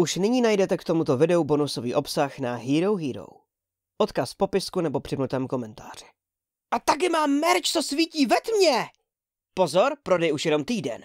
Už nyní najdete k tomuto videu bonusový obsah na Hero Hero. Odkaz v popisku nebo připnutém komentáři. A taky mám merch, co svítí ve tmě! Pozor, prodej už jenom týden.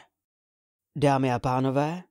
Dámy a pánové,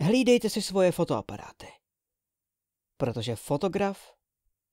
hlídejte si svoje fotoaparáty. Protože fotograf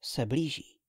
se blíží.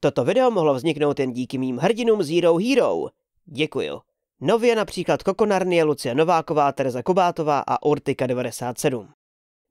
Toto video mohlo vzniknout jen díky mým hrdinům z Hero Hero. Děkuju. Nově například Kokonarnie, Lucie Nováková, Tereza Kobátová a Urtika 97.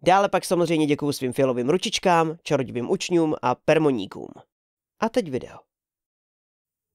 Dále pak samozřejmě děkuju svým fialovým ručičkám, čarodivým učňům a permoníkům. A teď video.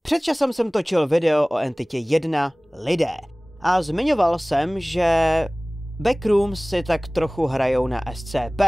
Před časem jsem točil video o entitě 1 lidé a zmiňoval jsem, že Backrooms si tak trochu hrajou na SCP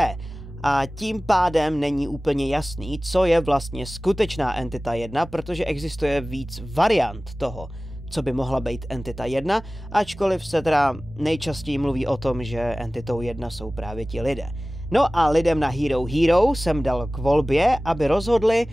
a tím pádem není úplně jasný, co je vlastně skutečná entita 1, protože existuje víc variant toho, co by mohla být entita 1, ačkoliv se teda nejčastěji mluví o tom, že entitou 1 jsou právě ti lidé. No a lidem na Hero Hero jsem dal k volbě, aby rozhodli,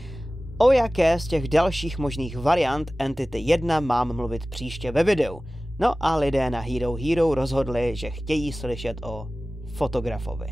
o jaké z těch dalších možných variant entity 1 mám mluvit příště ve videu. No a lidé na Hero Hero rozhodli, že chtějí slyšet o fotografovi.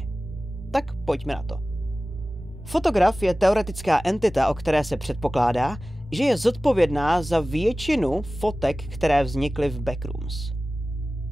Tak pojďme na to. Fotograf je teoretická entita, o které se předpokládá, že je zodpovědná za většinu fotek, které vznikly v Backrooms.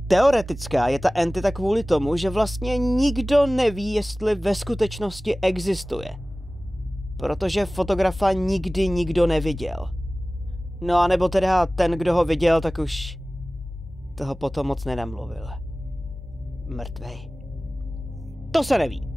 Teoretická je ta entita kvůli tomu, že vlastně nikdo neví, jestli ve skutečnosti existuje. Protože fotografa nikdy nikdo neviděl. No a nebo teda ten, kdo ho viděl, tak už toho potom moc nenamluvil. Mrtvej. To se neví.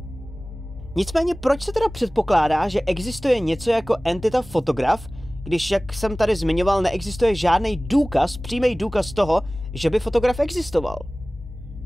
Nicméně proč se teda předpokládá, že existuje něco jako entita fotograf, když, jak jsem tady zmiňoval, neexistuje žádný důkaz, přímý důkaz toho, že by fotograf existoval.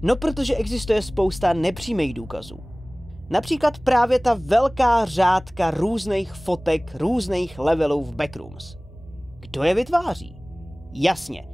No protože existuje spousta nepřímých důkazů. Například právě ta velká řádka různých fotek, různých levelů v Backrooms. Kdo je vytváří? Jasně,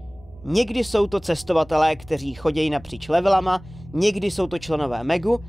někdy jsou to cestovatelé, kteří chodí napříč levelama, někdy jsou to členové Megu,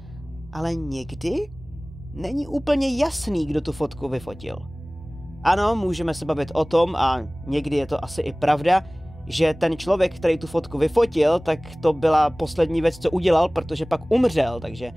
ale někdy není úplně jasný, kdo tu fotku vyfotil. Ano, můžeme se bavit o tom, a někdy je to asi i pravda, že ten člověk, který tu fotku vyfotil, tak to byla poslední věc, co udělal, protože pak umřel, takže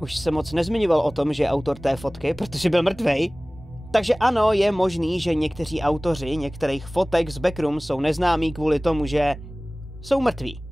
už se moc nezmiňoval o tom, že je autor té fotky, protože byl mrtvej. Takže ano, je možný, že někteří autoři některých fotek z Backroom jsou neznámí kvůli tomu, že jsou mrtví.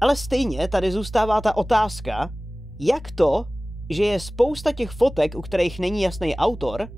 Ale stejně tady zůstává ta otázka, jak to, že je spousta těch fotek, u kterých není jasný autor,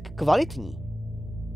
tak kvalitní.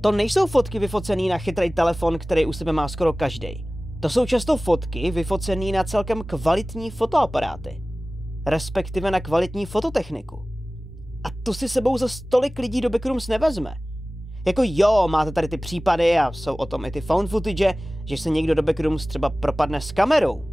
To nejsou fotky vyfocené na chytrý telefon, který u sebe má skoro každý. To jsou často fotky vyfocené na celkem kvalitní fotoaparáty. Respektive na kvalitní fototechniku. A tu si sebou za stolik lidí do Backrooms nevezme. Jako jo, máte tady ty případy a jsou o tom i ty found footage, že se někdo do Backrooms třeba propadne s kamerou.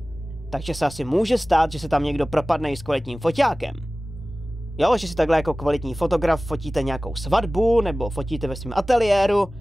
Takže se asi může stát, že se tam někdo propadne i s kvalitním foťákem. Jo, že si takhle jako kvalitní fotograf fotíte nějakou svatbu nebo fotíte ve svém ateliéru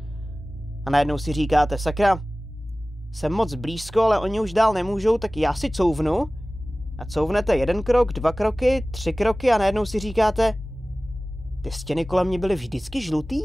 a najednou si říkáte, sakra, jsem moc blízko, ale oni už dál nemůžou, tak já si couvnu a couvnete jeden krok, dva kroky, tři kroky a najednou si říkáte, ty stěny kolem mě byly vždycky žlutý?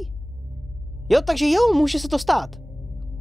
Jo, takže jo, může se to stát.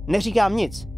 Neříkám nic.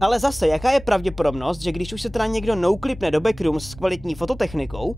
Ale zase, jaká je pravděpodobnost, že když už se teda někdo nouklipne do backrooms s kvalitní fototechnikou,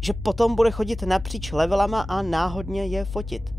že potom bude chodit napříč levelama a náhodně je fotit.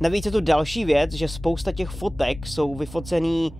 Navíc je tu další věc, že spousta těch fotek jsou vyfocený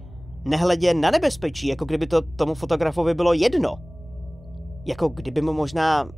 nehledě na nebezpečí, jako kdyby to tomu fotografovi bylo jedno. Jako kdyby mu možná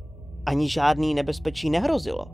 ani žádný nebezpečí nehrozilo.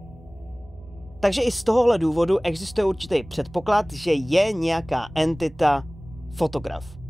Takže i z tohohle důvodu existuje určitý předpoklad, že je nějaká entita fotograf.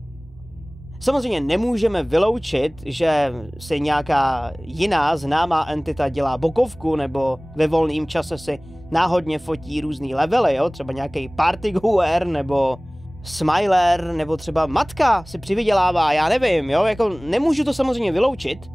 Samozřejmě nemůžeme vyloučit, že si nějaká jiná známá entita dělá bokovku nebo ve volném čase si náhodně fotí různý levely, jo? třeba nějaký partygoer nebo smiler nebo třeba matka si přivydělává, já nevím, jo, jako nemůžu to samozřejmě vyloučit.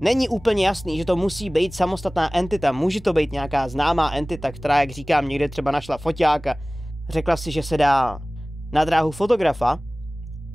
Není úplně jasný, že to musí být samostatná entita, může to být nějaká známá entita, která, jak říkám, někde třeba našla foťák a řekla si, že se dá na dráhu fotografa,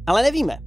ale nevíme.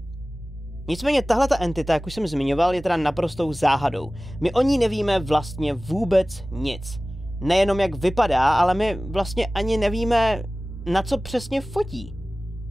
Nicméně tahle ta entita, jak už jsem zmiňoval, je teda naprostou záhadou. My o ní nevíme vlastně vůbec nic. Nejenom jak vypadá, ale my vlastně ani nevíme, na co přesně fotí.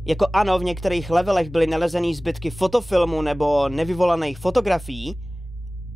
Jako ano, v některých levelech byly nalezený zbytky fotofilmu nebo nevyvolaných fotografií,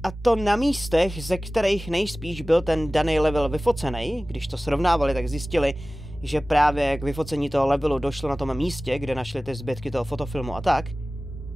A to na místech, ze kterých nejspíš byl ten daný level vyfocený, když to srovnávali, tak zjistili, že právě k vyfocení toho levelu došlo na tom místě, kde našli ty zbytky toho fotofilmu a tak.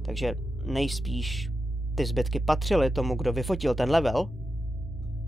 Takže nejspíš ty zbytky patřily tomu, kdo vyfotil ten level.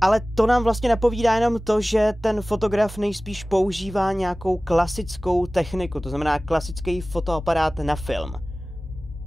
Ale to nám vlastně napovídá jenom to, že ten fotograf nejspíš používá nějakou klasickou techniku, to znamená klasický fotoaparát na film.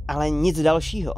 Ale nic dalšího.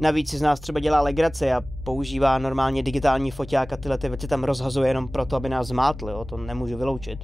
Navíc si z nás třeba dělá legrace a používá normálně digitální foťák a tyhle ty věci tam rozhazuje jenom proto, aby nás zmátli, jo? to nemůžu vyloučit.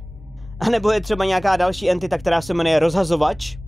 A nebo je třeba nějaká další entita, která se jmenuje rozhazovač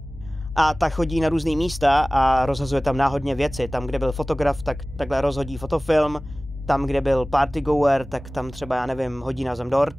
a ta chodí na různé místa a rozhazuje tam náhodně věci. Tam, kde byl fotograf, tak takhle rozhodí fotofilm, tam, kde byl partygoer, tak tam třeba, já nevím, hodí na zem dort,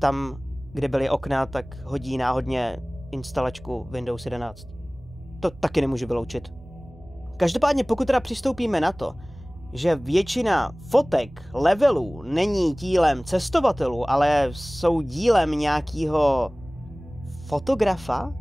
tam, kde byly okna, tak hodí náhodně instalačku Windows 11. To taky nemůžu vyloučit. Každopádně pokud teda přistoupíme na to, že většina fotek, levelů není dílem cestovatelů, ale jsou dílem nějakého fotografa,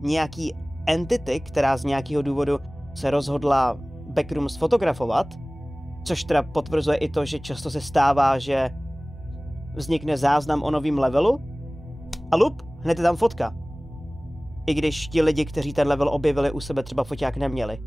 nějaký entity, která z nějakého důvodu se rozhodla Backrooms fotografovat, což teda potvrzuje i to, že často se stává, že vznikne záznam o novém levelu a lup, hned je tam fotka. I když ti lidi, kteří ten level objevili u sebe třeba foťák neměli.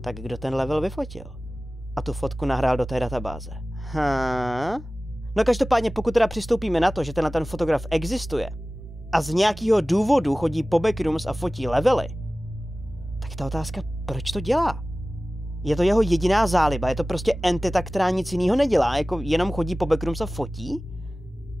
Tak kdo ten level vyfotil? A tu fotku nahrál do té databáze. Ha? No každopádně, pokud teda přistoupíme na to, že tenhle ten fotograf existuje a z nějakého důvodu chodí po backrooms a fotí levely, tak ta otázka, proč to dělá? Je to jeho jediná záliba, je to prostě entita, která nic jiného nedělá, jako jenom chodí po backrooms a fotí?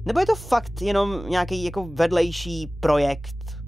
Nebo je to fakt jenom nějaký jako vedlejší projekt,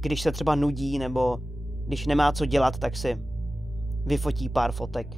když se třeba nudí, nebo když nemá co dělat, tak si vyfotí pár fotek.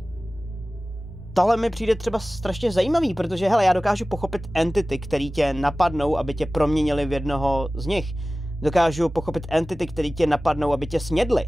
Tohle mi přijde třeba strašně zajímavý, protože hele, já dokážu pochopit entity, který tě napadnou, aby tě proměnili v jednoho z nich. Dokážu pochopit entity, který tě napadnou, aby tě snědli.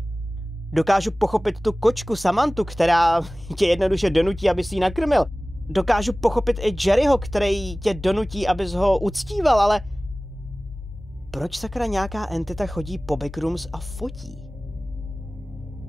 Dokážu pochopit tu kočku Samantu, která tě jednoduše donutí, aby si ji nakrmil. Dokážu pochopit i Jerryho, který tě donutí, abys ho uctíval, ale... Proč sakra nějaká entita chodí po backrooms a fotí?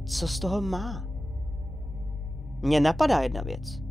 Co z toho má? Mně napadá jedna věc.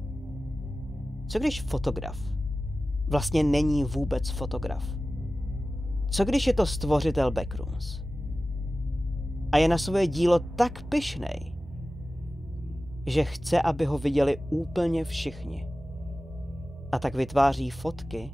Co když fotograf vlastně není vůbec fotograf? Co když je to stvořitel Backrooms? A je na svoje dílo tak pyšnej, že chce, aby ho viděli úplně všichni. A tak vytváří fotky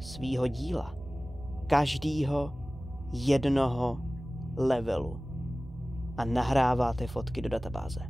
svýho díla. Každýho jednoho levelu. A nahrává ty fotky do databáze.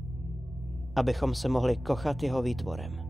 Abychom se mohli kochat jeho výtvorem.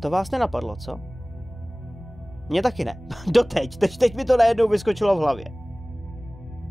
To vás nenapadlo, co? Mně taky ne. Doteď. Teď, teď mi to najednou vyskočilo v hlavě.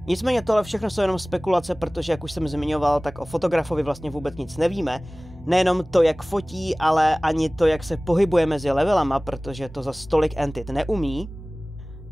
Nicméně tohle všechno jsou jenom spekulace, protože jak už jsem zmiňoval, tak o fotografovi vlastně vůbec nic nevíme. Nejenom to, jak fotí, ale ani to, jak se pohybuje mezi levelama, protože to za stolik entit neumí.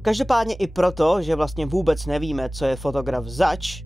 Každopádně i proto, že vlastně vůbec nevíme, co je fotograf zač,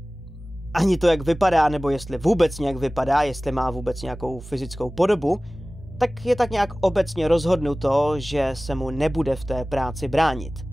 ani to, jak vypadá, nebo jestli vůbec nějak vypadá, jestli má vůbec nějakou fyzickou podobu, tak je tak nějak obecně rozhodnuto, že se mu nebude v té práci bránit.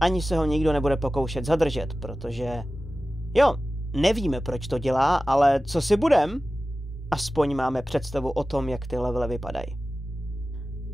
Ani se ho nikdo nebude pokoušet zadržet, protože jo, nevíme, proč to dělá, ale co si budem? Aspoň máme představu o tom, jak ty levely vypadají.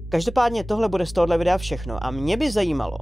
Každopádně tohle bude z tohohle videa všechno a mě by zajímalo,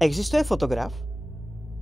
existuje fotograf?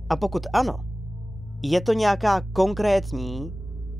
A pokud ano, je to nějaká konkrétní,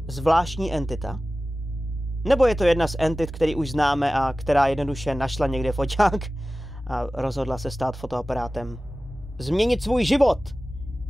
zvláštní entita? Nebo je to jedna z entit, který už známe a která jednoduše našla někde foťák a rozhodla se stát fotoaparátem. Změnit svůj život!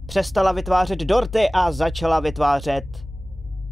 Přestala vytvářet dorty a začala vytvářet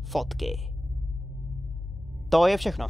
fotky. To je všechno.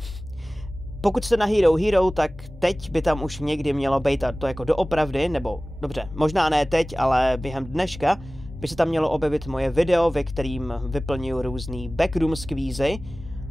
Pokud jste na Hero Hero, tak teď by tam už někdy mělo být a to jako doopravdy, nebo dobře, možná ne teď, ale během dneška by se tam mělo objevit moje video, ve kterým vyplňuji různý backroom skvízy,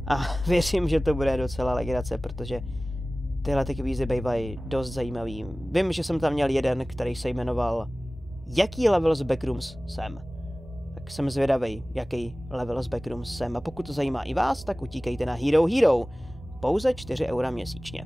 a věřím, že to bude docela legrace, protože tyhle ty kvízy bývají dost zajímavý. Vím, že jsem tam měl jeden, který se jmenoval Jaký level z Backrooms jsem? Tak jsem zvědavý, jaký level z Backrooms jsem. A pokud to zajímá i vás, tak utíkejte na Hero Hero. Pouze 4 eura měsíčně.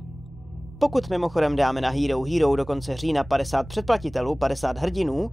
Pokud mimochodem dáme na Hero Hero do konce října 50 předplatitelů, 50 hrdinů,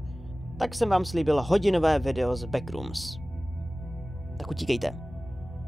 tak jsem vám slíbil hodinové video z Backrooms. Tak utíkejte.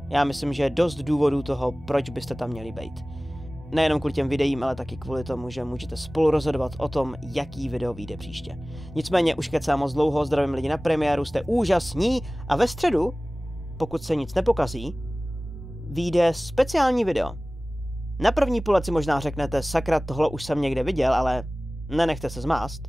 Já myslím, že je dost důvodů toho, proč byste tam měli být. Nejenom kvůli těm videím, ale taky kvůli tomu, že můžete spolu rozhodovat o tom, jaký video vyjde příště. Nicméně už kecám moc dlouho, zdravím lidi na premiéru, jste úžasní a ve středu, pokud se nic nepokazí, vyjde speciální video. Na první pohled si možná řeknete, sakra, tohle už jsem někde viděl, ale nenechte se zmást.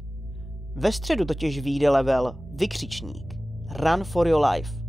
Ve středu totiž vyjde level Vykřičník. Run for your life.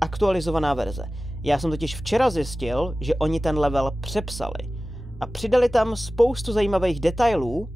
Aktualizovaná verze. Já jsem totiž včera zjistil, že oni ten level přepsali a přidali tam spoustu zajímavých detailů,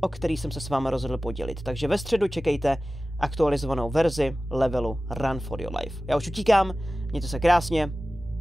o který jsem se s vámi rozhodl podělit. Takže ve středu čekejte aktualizovanou verzi levelu Run for your life. Já už utíkám, mějte se krásně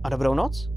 a dobrou noc.